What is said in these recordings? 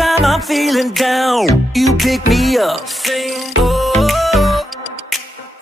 I'm feeling down, you pick me up. Sing, oh,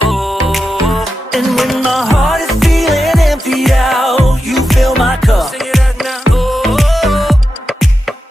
oh, And when my heart is feeling empty out, you fill my cup. sing it out now. Oh,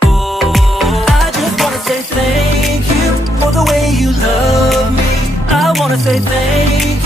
oh, I just wanna say thank you for the way you love me. I wanna say thank you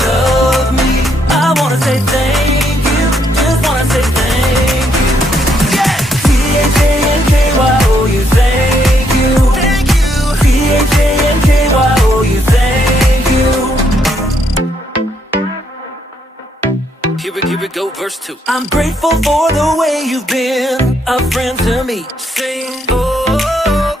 Here we, go, verse two. I'm grateful for the way you've been a friend to me. Sing, oh,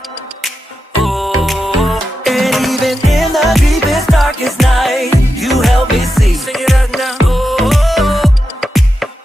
oh, And even in the deepest, darkest night, you help me see. sing it out now. Oh,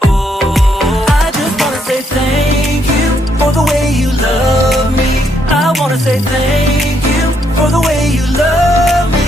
oh, I just wanna say thank you for the way you love me. I wanna say thank you for the way you love me.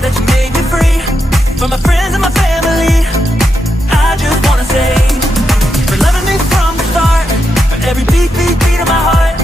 That you made me free, for my friends and my family, I just wanna say, for loving me from the start, for every beat, beat, beat of my heart,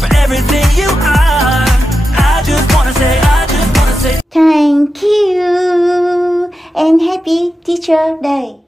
for everything you are, I just wanna say, I just wanna say. Thank you and happy Teacher Day.